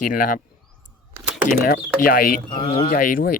กินแล้วครับ กินแล้ว ใหญ่โอ้โหใหญ่ด้วย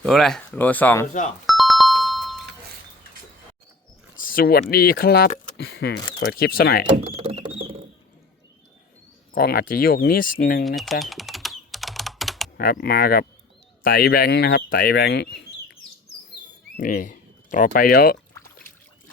โลอะไรโลสอง上，สวัสดีครับอืมเปิดคลิปซะหน่อยกล้องอาจจะโยกนิดนึงนะจ๊ะครับมากับไตแบงค์นะครับ ไตแบงค์นี่ ต่อไปเดี๋ยว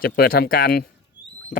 จะเปิดทำการ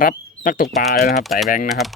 รับนักตกปลาเลยนะครับ ไตแบงค์นะครับ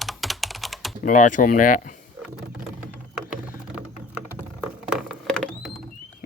รอชมเลยฮะ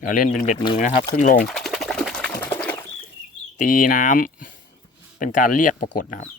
เดี๋ยวเล่นเป็นเบ็ดมือนะครับครึ่งลง ตีน้ำเป็นการเรียกปรากฏนะครับ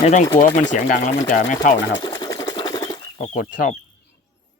ไม่ต้องกลัวว่ามันเสียงดังแล้วมันจะไม่เข้านะครับ ปรากฏชอบ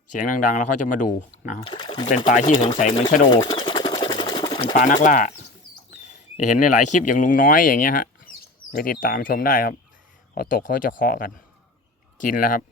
เสียงดังๆ แล้วเขาจะมาดูนะครับมันเป็นปลาที่สงสัยเหมือนชะโดเป็นปลานักล่าจะเห็นในหลายคลิปอย่างลุงน้อยอย่างเงี้ยฮะไปติดตามชมได้ครับเขาตกเขาจะเคาะกัน กินแล้วครับ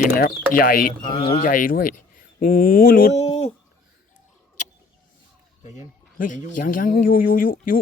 กินแล้ว ใหญ่ โอ้โหใหญ่ด้วยโอ้โหหลุดใจเย็นเฮ้ยยังอยู่ยังยังอยู่อยู่อยู่อยู่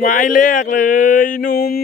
หมายแรกเลยหนุ่ม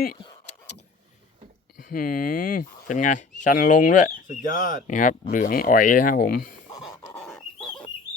หืมเป็นไง ชันลงด้วย สุดยอด นี่ครับ เหลืองอ่อยเลยครับผม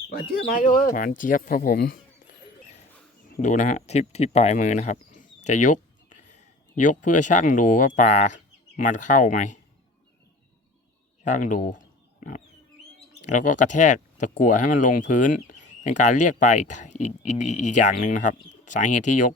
หวานเจี๊ยบมาอยู่เว้ยหวานเจี๊ยบครับผม ดูนะฮะที่ที่ปลายมือนะครับ จะยก ยกเพื่อช่างดูว่าปลามันเข้าไหมช่างดูนะครับแล้วก็กระแทกตะกั่วให้มันลงพื้น เป็นการเรียกปลาอีกอีกอีกอีกอีกอย่างหนึ่งนะครับ สาเหตุที่ยก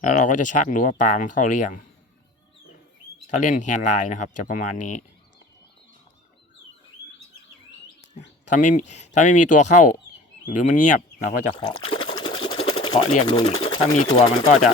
แล้วเราก็จะชักดูว่าปลามันเข้าหรือยังถ้าเล่นแฮนด์ไลน์นะครับ จะประมาณนี้ ถ้าไม่ถ้าไม่มีตัวเข้า หรือมันเงียบเราก็จะเคาะ เคาะเรียกดูอีกถ้ามีตัวมันก็จะ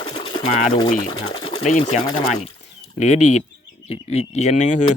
มาดูอีกนะครับ ได้ยินเสียงก็จะมาอีก หรือดีดอีกอีกอันนึงก็คือ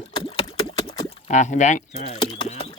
อะให้แบงค์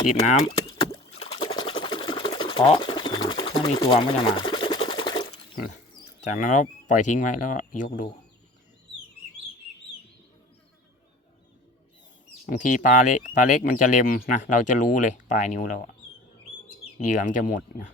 ดีดน้ำเคาะถ้ามีตัวมันจะมา จากนั้นเราปล่อยทิ้งไว้แล้วยกดูบางทีปลาเล็กปลาเล็กมันจะเล็มนะเราจะรู้เลยปลายนิ้วเราเหยื่อมจะหมดนะ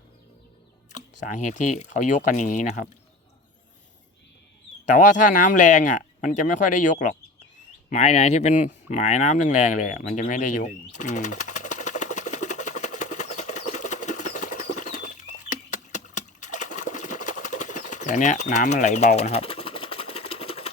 สาเหตุที่เขายกกันอย่างนี้นะครับ แต่ว่าถ้าน้ำแรงอะ มันจะไม่ค่อยได้ยกหรอกหมายไหนที่เป็นหมายน้ำแรงๆเลยอะมันจะไม่ได้ยก อืมแต่เนี้ยน้ำมันไหลเบานะครับ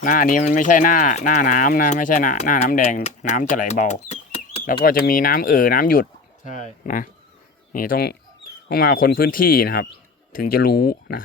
หน้านี้มันไม่ใช่หน้าหน้าน้ำนะ ไม่ใช่หน้าหน้าน้ำแดงน้ำจะไหลเบา แล้วก็จะมีน้ำเอ่อน้ำหยุด ใช่นะนี่ต้องต้องมาคนพื้นที่นะครับ ถึงจะรู้นะ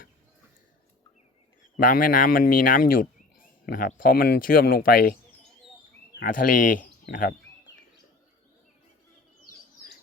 บางแม่น้ำมันมีน้ำหยุดนะครับ เพราะมันเชื่อมลงไปหาทะเลนะครับ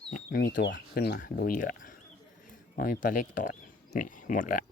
เนี่ยไม่มีตัวขึ้นมาดูเหยื่อว่ามีปลาเล็กตอดนี่หมดแล้ว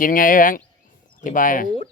กินไงแบงค์อธิบายหน่อยตูด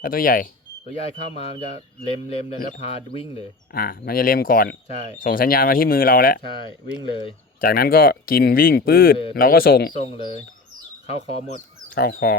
ถ้าตัวใหญ่ ตัวใหญ่เข้ามามันจะเล็มเล็มเลยแล้วพาวิ่งเลย อ่า มันจะเล็มก่อน ใช่ ส่งสัญญาณมาที่มือเราแล้ว ใช่ วิ่งเลย จากนั้นก็กินวิ่งปืดวิ่งลยเราก็ส่งส่งเลย เข้าคอหมด เข้าคอ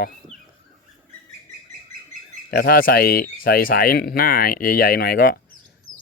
แต่ถ้าใส่ใส่สายหน้าใหญ่ๆหน่อยก็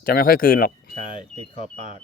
จะไม่ค่อยกลืนหรอก ใช่ ติดขอบปาก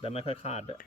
แล้วไม่ค่อยขาดด้วย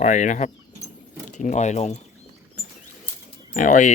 อ่อยนะครับ ทิ้งอ่อยลง ให้อ่อย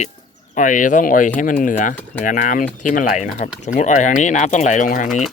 อ่อยต้องอ่อยให้มันเหนือเหนือน้ำที่มันไหลนะครับ สมมุติอ่อยทางนี้น้ำต้องไหลลงทางนี้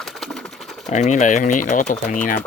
ทางนี้ไหลทางนี้แล้วก็ตกทางนี้นะครับ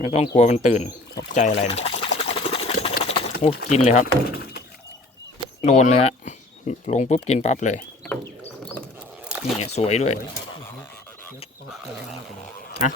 ไม่ต้องกลัวมันตื่นตกใจอะไรนะโอ้กินเลยครับ โดนเลยฮะลงปุ๊บกินปั๊บเลย นี่สวยด้วยฮะ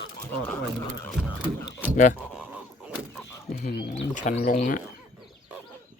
เลยชันลงฮะ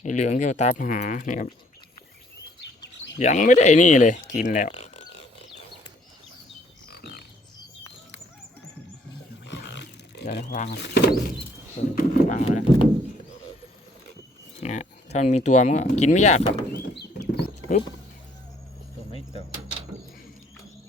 ไอเหลืองที่เราตามหาเนี่ยครับ ยังไม่ได้นี่เลย กินแล้วเดี๋ยวนะวางก่อนเออวางแล้วามันมีตัวมันก็กินไม่ยากครับปุ๊บตัวไม่โต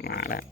มาแล้ว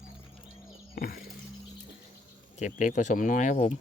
เก็บเล็กผสมน้อยครับผม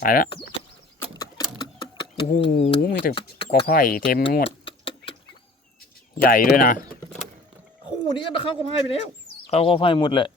ไปแล้วโอ้โหมีแต่กอไผ่เต็มไปหมด ใหญ่ด้วยนะ คู่นี้ก็เข้ากระพายไปแล้ว เขากอไผ่หมดเลย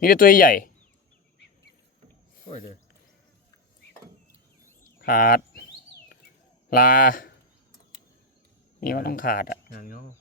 นี่แต่ตัวใหญ่ โอ้ยเดี๋ยวขาด ลา นี่ว่าต้องขาดอะ งานงอก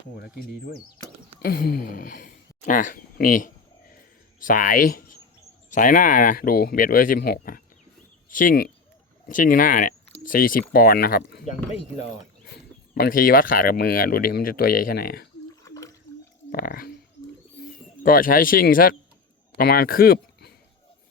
โอ้แล้วกินดีด้วย อะ นี่ สาย สายหน้านะ ดูเบ็ดเวอร์สิบหกะชิ่ง ชิ่งหน้าเนี่ยสี่สิบปอนด์นะครับ ยังไม่รอด บางทีวัดขาดกับมืออะดูดิมันจะตัวใหญ่แค่ไหนอะปลาก็ใช้ชิ่งสักประมาณคืบ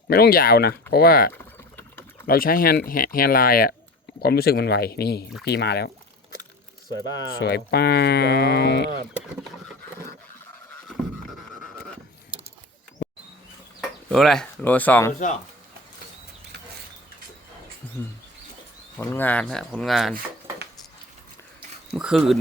ไม่ต้องยาวนะ เพราะว่าเราใช้แฮนด์แฮนด์แฮนด์ไลน์อะความรู้สึกมันไว นี่ลูกพี่มาแล้ว สวยเปล่าสวยป้ายวอดรู้เลยโลสองโลสองผลงานฮะผลงานเมื่อ คืน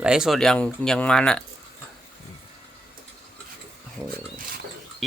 ไลฟ์สดยังยังมันอะโอ้โห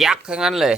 ยักษ์ทั้งนั้นเลย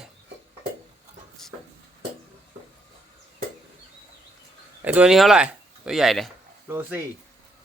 ไอตัวนี้เท่าไหร่ ตัวใหญ่เลยโลสี่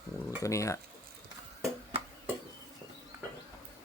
โอ้โหตัวนี้ฮะ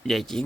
ใหญ่จริง